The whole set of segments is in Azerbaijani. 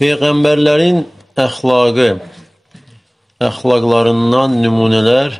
Peyğəmbərlərin əxlaqı, əxlaqlarından nümunələr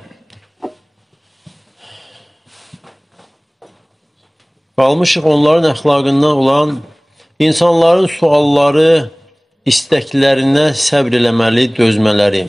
qalmışıq onların əxlaqından olan insanların sualları, istəklərinə səbr eləməli, dözmələri,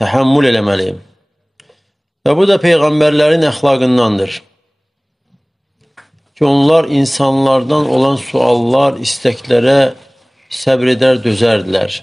təhəmmül eləməli. Və bu da Peyğəmbərlərin əxlaqındandır. Ki, onlar insanlardan olan suallar, istəklərə səbr edər, dözərdilər.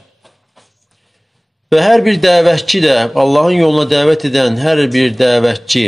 Və hər bir dəvətçi də, Allahın yoluna dəvət edən hər bir dəvətçi,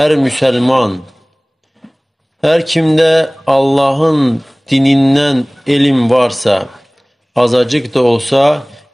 hər müsəlman, hər kimdə Allahın dinindən elm varsa, azacıq da olsa,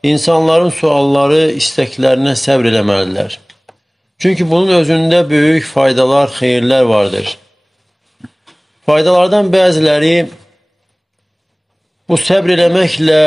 insanların sualları, istəklərinə səbr eləməlidirlər. Çünki bunun özündə böyük faydalar, xeyirlər vardır. Faydalardan bəziləri Bu səbr eləməklə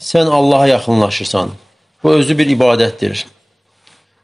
sən Allaha yaxınlaşırsan. Bu özü bir ibadətdir.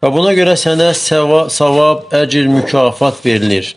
Və buna görə sənə savab, əcr, mükafat verilir.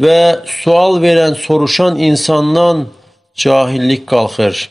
Və sual verən, soruşan insandan cahillik qalxır.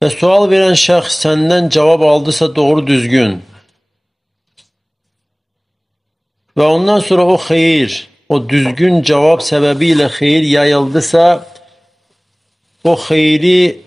Və sual verən şəxs səndən cavab aldısa doğru düzgün. Və ondan sonra o xeyir, o düzgün cavab səbəbi ilə xeyir yayıldısa, o xeyri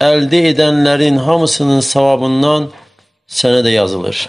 əldə edənlərin hamısının savabından sənə də yazılır.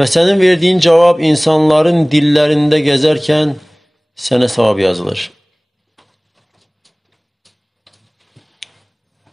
Və sənin verdiyin cavab insanların dillərində gəzərkən sənə savab yazılır.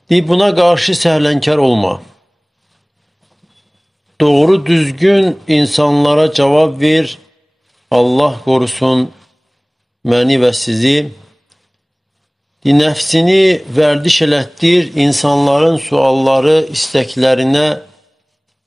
Deyib, buna qarşı səhlənkar olma. Doğru, düzgün insanlara cavab ver, Allah qorusun məni və sizi. Nəfsini vərdiş elətdir insanların sualları, istəklərinə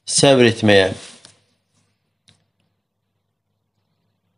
səbr etməyə.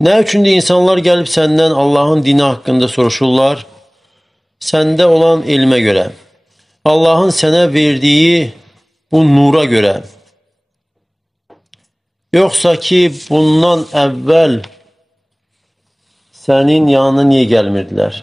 Nə üçündür insanlar gəlib səndən Allahın dini haqqında soruşurlar? Səndə olan elmə görə. Allahın sənə verdiyi bu nura görə. Yoxsa ki, bundan əvvəl sənin yanına niyə gəlmirdilər?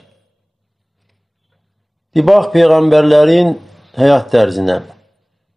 Bir bax peyğəmbərlərin həyat tərzinə.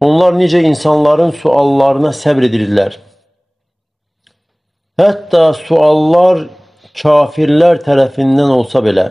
Onlar necə insanların suallarına səbr edirlər. Hətta suallar kafirlər tərəfindən olsa belə,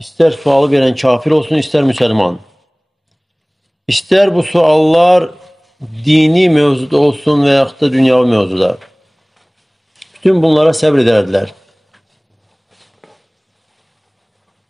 istər sualı verən kafir olsun, istər müsəlman. İstər bu suallar dini mövzuda olsun və yaxud da dünyavi mövzuda. Bütün bunlara səbr edərdilər.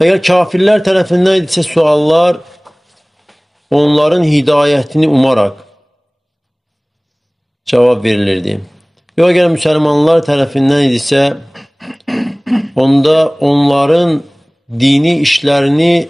Əgər kafirlər tərəfindən idisə suallar, onların hidayətini umaraq cavab verilirdi. Yox, əgər müsəlmanlar tərəfindən idisə, onda onların dini işlərini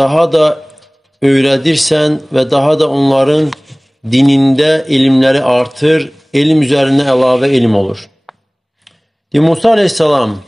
daha da öyrədirsən və daha da onların dinində elmləri artır, elm üzərində əlavə elm olur. Musa aleyhissalam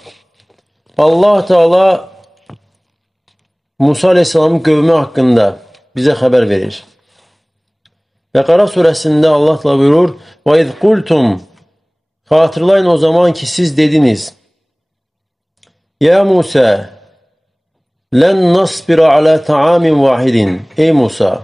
Allah Teala Musa Aleyhisselamın qövmü haqqında bizə xəbər verir. Bəqara surəsində Allah Teala buyurur: "Və iz qultum" Xatırlayın o zaman ki siz dediniz: "Ya Musa, len nasbira ala ta'amin vahidin." Ey Musa,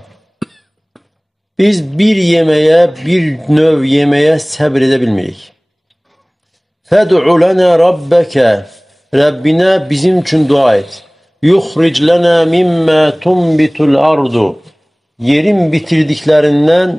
biz bir yeməyə, bir növ edə bilmirik. Fəd'u lana rabbaka Rəbbinə bizim üçün dua et. Yuxric lənə mimmə tumbitul ardu. Yerin bitirdiklərindən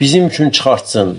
bizim üçün çıxartsın.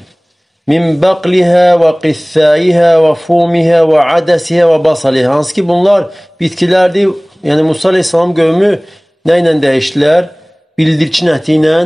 Min bəqlihə və qissəyihə və fumihə və adəsihə və basalihə. Hansı ki, bunlar bitkilərdir. Yəni, Musa aleyhissalam qövmü nə ilə dəyişdilər? Bildirçin əti ilə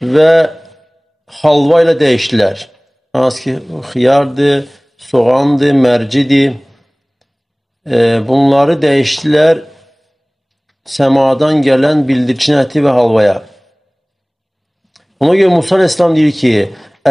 və halva ilə dəyişdilər. Hansı ki, xiyardır, soğandır, mərcidir. E, bunları dəyişdilər səmadan gələn bildirçin əti və halvaya. Ona görə Musa Əslam deyir ki,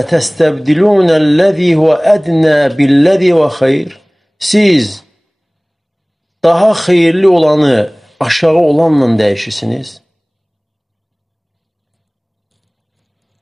Ətəstəbdilunəl-ləzi huvə ədnə billəzi və xeyr. Siz daha xeyirli olanı aşağı olanla dəyişirsiniz.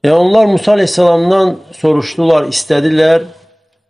Yəni, onlar Musa Aleyhisselamdan soruşdular, istədilər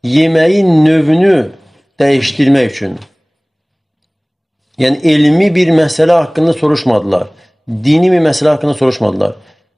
yeməyin növünü dəyişdirmək üçün. Yəni elmi bir məsələ haqqında soruşmadılar. Dini bir məsələ haqqında soruşmadılar.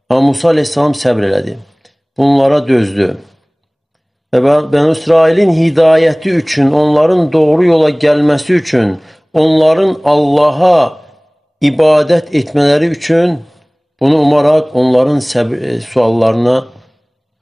Amma Musa əleyhissalam səbr elədi. Bunlara dözdü. Və Bəni İsrailin hidayəti üçün, onların doğru yola gəlməsi üçün, onların Allaha ibadət etmələri üçün bunu umaraq onların səbr, e, suallarına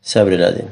səbr elədi.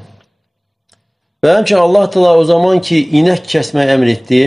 Və həmçin Allah təala o zaman ki, inək kəsmək əmr etdi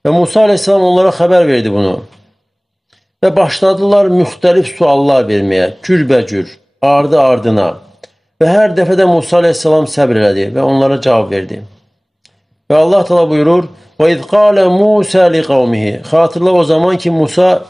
və Musa əleyhissalam onlara xəbər verdi bunu. Və başladılar müxtəlif suallar verməyə, gürbəcür, ardı ardına. Və hər dəfə də Musa əleyhissalam səbr elədi və onlara cavab verdi. Və Allah təala buyurur: "Və iz qala Musa liqaumihi" Xatırla o zaman ki Musa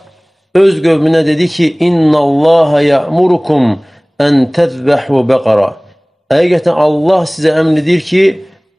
öz qövmünə dedi ki, İnnallaha ya'murukum ən təzbəhu bəqara. Həqiqətən Allah sizə əmr edir ki,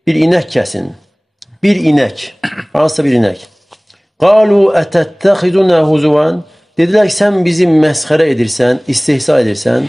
bir inək kəsin. Bir inək. Hansısa bir inək. Qalu ətəttəxiduna huzuvan. Dedilər ki, sən bizi məsxərə edirsən, istihsa edirsən.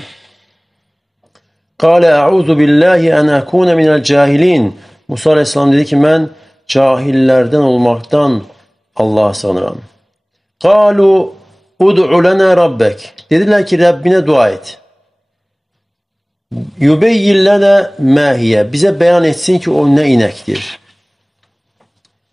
Qalə əuzu billahi ən əkunə minəl cahilin. Musa aleyhissalam dedi ki, mən cahillərdən olmaqdan Allah'a sığınıram. Qalu Ud'u lana rabbek. Dediler ki Rabbine dua et. Yubeyyin lana mahiye. Bize beyan etsin ki o ne inektir.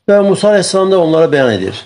Ve Musa Aleyhisselam da onlara beyan edir.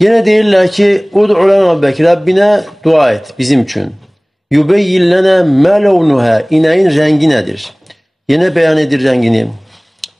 Yine değiller ki Ud'u lana rabbek. Rabbine dua et bizim için. Yubeyyin lana melevnuha. İneğin rengi nedir? Yine beyan edir rengini.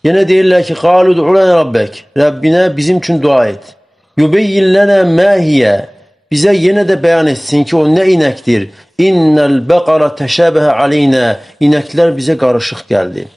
Yine değiller ki Kalu ud'u lana rabbek. Rabbine bizim için dua et. Yubeyyin lana mahiye bize yine de beyan etsin ki o ne inektir. İnnel bekara teşabehe aleyna. İnekler bize karışık geldi.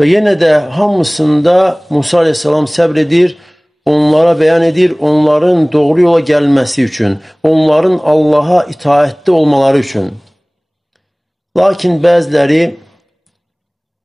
Ve yine de hamısında Musa aleyhisselam sabredir. Onlara beyan edir, onların doğru yola gelmesi için, onların Allah'a itaatli olmaları için. Lakin bəziləri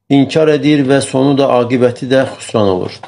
inkar edir və sonu da, aqibəti də xüsran olur.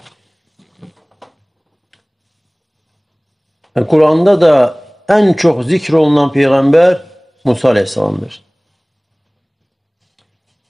Yani Kur'an'da da en çok zikrolunan peygamber Musa Aleyhisselam'dır.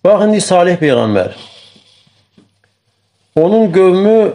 Bakın indi Salih peygamber. Onun qövmü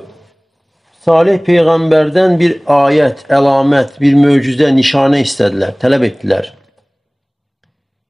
Salih peygamberden bir ayet, elamet, bir möcüzə, nişanə istədilər, tələb etdilər.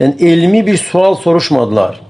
Yəni elmi bir sual soruşmadılar.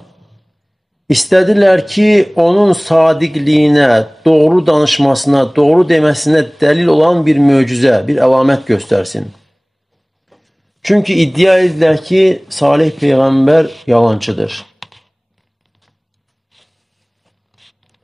İstədilər ki, onun sadiqliyinə, doğru danışmasına, doğru deməsinə dəlil olan bir möcüzə, bir əlamət göstərsin. Çünki iddia edirlər ki, Salih Peyğəmbər yalancıdır.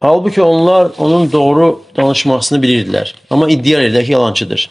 Halbuki onlar onun doğru danışmasını bilirdilər. Amma iddia edirlər ki, yalancıdır.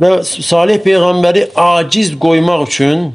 Və Salih Peyğəmbəri aciz qoymaq üçün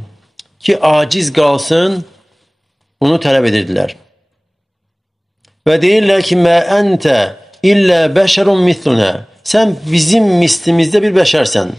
ki, aciz qalsın, Bunu tələb edirdilər. Və deyirlər ki, mə əntə illə bəşərun mislunə. Sən bizim mislimizdə bir bəşərsən.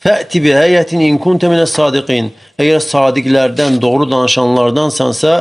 Fə'ti bi həyətin in kunte minə sadiqin. Əgər sadiqlərdən, doğru danışanlardansansa,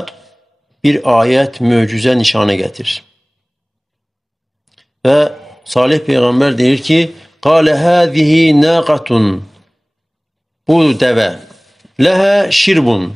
bir ayət, möcüzə nişanə gətir. Və Salih Peyğəmbər deyir ki, Qalə həzihi nəqatun. Bu dəvə. Ləhə şirbun.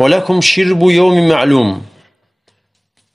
Ve lekum şirbu yevmi ma'lum.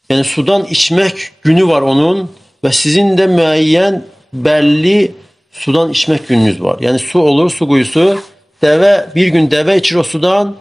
Yani sudan içmek günü var onun ve sizin de müeyyen belli sudan içmek gününüz var. Yani su olur su kuyusu. Deve bir gün deve içir o sudan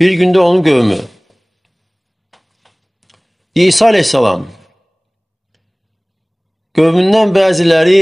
bir günde onun göğümü. İsa aleyhisselam Qövmündən bəziləri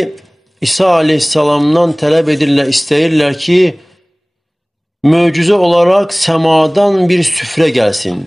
İsa aleyhissalamdan tələb edirlər, istəyirlər ki, möcüzə olaraq səmadan bir süfrə gəlsin.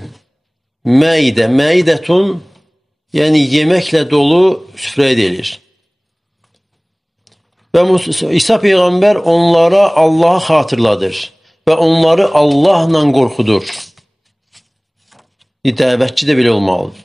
Məidə, məidətun, yəni yeməklə dolu süfrə edilir. Və İsa Peyğəmbər onlara Allahı xatırladır və onları Allahla qorxudur. Dəvətçi də belə olmalıdır.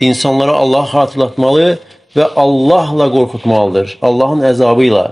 İnsanlara Allah xatırlatmalı və Allahla qorxutmalıdır, Allahın əzabı ilə.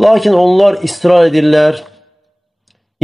Lakin onlar israr edirlər,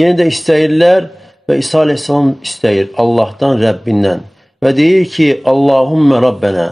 Yenə də istəyirlər və İsa əleyhissalam istəyir Allahdan, Rəbbindən və deyir ki, Allahumma Rabbənə,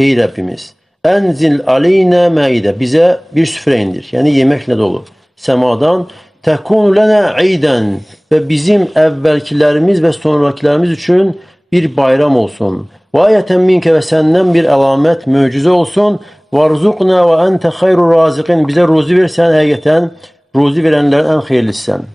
ey Rəbbimiz, ənzil aleynə məidə, bizə bir süfrə indir, yəni yeməklə dolu, səmadan, təkun lənə eydən və bizim əvvəlkilərimiz və sonrakilərimiz üçün bir bayram olsun. Və ayətən minkə və səndən bir əlamət, möcüzə olsun. Varzuqna və əntə xayrur raziqin. Bizə ruzi versən, həqiqətən ruzi verənlərin ən xeyirlisisən.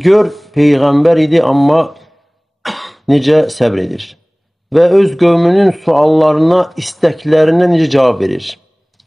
Gör, peyğəmbər idi, amma necə səbr edir. Və öz qövmünün suallarına, istəklərinə necə cavab verir.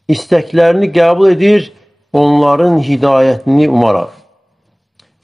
İstəklərini qəbul edir, onların hidayətini umaraq.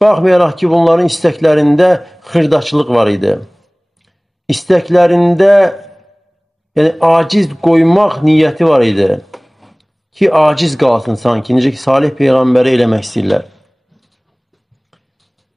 Baxmayaraq ki, bunların istəklərində xırdaçılıq var idi istəklərində yəni aciz qoymaq niyyəti var idi. Ki aciz qalsın sanki, necə ki Salih peyğəmbəri eləmək istəyirlər.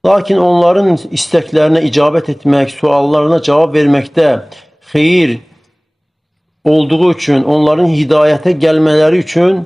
Lakin onların istəklərinə icabət etmək, suallarına cavab verməkdə xeyir olduğu üçün, onların hidayətə gəlmələri üçün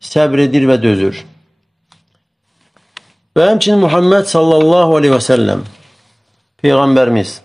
səbr edir və dözür. Və həmçinin Muhammed sallallahu aleyhi və səlləm Peyğəmbərimiz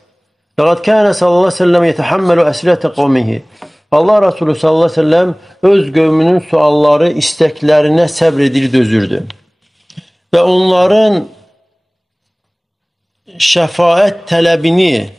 Fəqad kənə sallallahu aleyhi ve sellem yetəhəmməlu əsrətə qovmihi. Allah Resulü sallallahu aleyhi ve sellem öz qövmünün sualları, istəklərinə səbr edir, dözürdü. Və onların şəfaət tələbini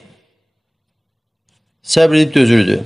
səbr edib dözürdü.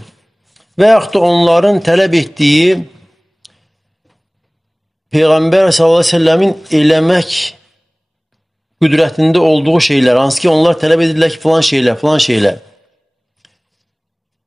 Və yaxud da onların tələb etdiyi Peyğəmbər sellemin eləmək qüdrətində olduğu şeylər, hansı ki, onlar tələb edirlər ki, filan şeylər, filan şeylər.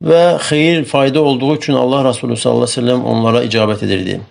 Və xeyir, fayda olduğu üçün Allah Rasulü sellem onlara icabət edirdi.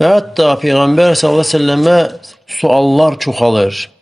Və hətta Peyğəmbər sellemə suallar çoxalır.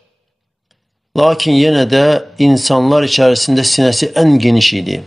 Lakin yenə də insanlar içərisində sinəsi ən geniş idi.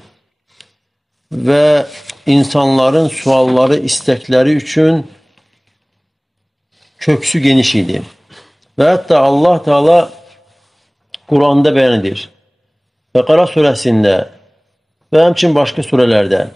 Və insanların sualları, istəkləri üçün köksü geniş idi. Və hətta Allah Teala Quranda bəyan edir. Bəqara surəsində və həmçin başqa surələrdə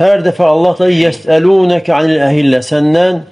hər dəfə Allah da yəsəlunəkə anil əhillə səndən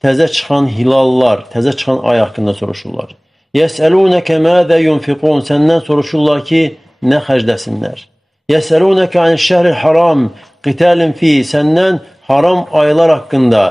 təzə çıxan hilallar, təzə çıxan ay haqqında soruşurlar. Yəsəlunəkə mədə yunfiqun səndən soruşurlar ki, nə xərcləsinlər. Yəsəlunəkə anil şəhril haram qitalin fi səndən haram aylar haqqında,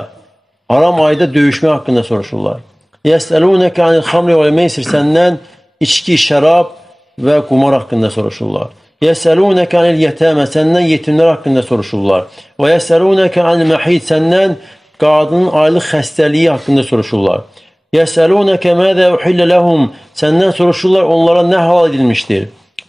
haram ayda döyüşmə haqqında soruşurlar. Yəsəlunəkə anil xamri və meysir səndən içki, şərab və qumar haqqında soruşurlar. Yəsəlunəkə anil yətəmə səndən yetimlər haqqında soruşurlar. Və yəsəlunəkə anil məhid səndən qadının aylıq xəstəliyi haqqında soruşurlar. Yəsəlunəkə mədə uhillə ləhum səndən soruşurlar onlara nə halal edilmişdir.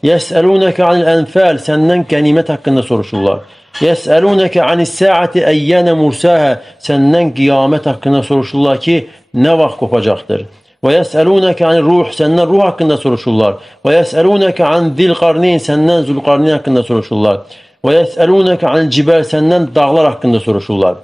Yəsəlunəkə anil ənfəl səndən qənimət haqqında soruşurlar. Yəsəlunəkə anis səati əyyənə mursəhə səndən qiyamət haqqında soruşurlar ki, nə vaxt qopacaqdır. Və yəsəlunəkə an ruh, səndən ruh haqqında soruşurlar. Və yəsəlunəkə an zilqarnin, səndən zülqarnin haqqında soruşurlar. Və yəsəlunəkə an cibəl, səndən dağlar haqqında soruşurlar.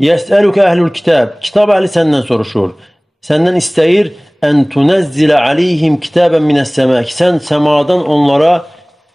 Yəsəlukə əhlül kitab, kitab əhli səndən soruşur. Səndən istəyir ən tunəzzilə aleyhim kitabən minəs-səmə, sən səmadan onlara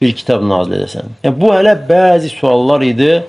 bir kitab nazil edəsən. Yəni, bu hələ bəzi suallar idi.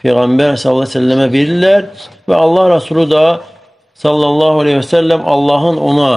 Peyğəmbər sallallahu əleyhi və səlləmə verirlər və Allah Rəsulu da sallallahu aleyhi və səlləm Allahın ona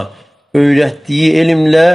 öyrətdiyi elmlə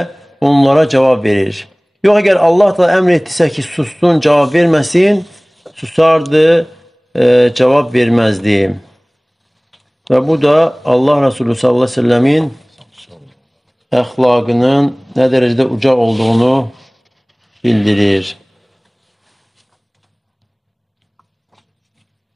onlara cavab verir. Yox, əgər Allah da əmr etdisə ki, sussun, cavab verməsin, susardı, e, cavab verməzdi. Və bu da Allah Resulü sallallahu aleyhi və səlləmin əxlaqının nə dərəcədə ucaq olduğunu bildirir.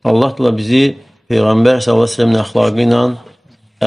Allah da bizi Peyğəmbər sallallahu aleyhi və səlləmin əxlaqı ilə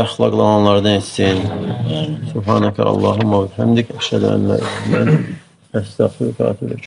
əxlaqlananlardan etsin. Subhanəkə Allahumma və həmdik. Əşhədə ən la iləhə illə əstəğfirukə və etûbü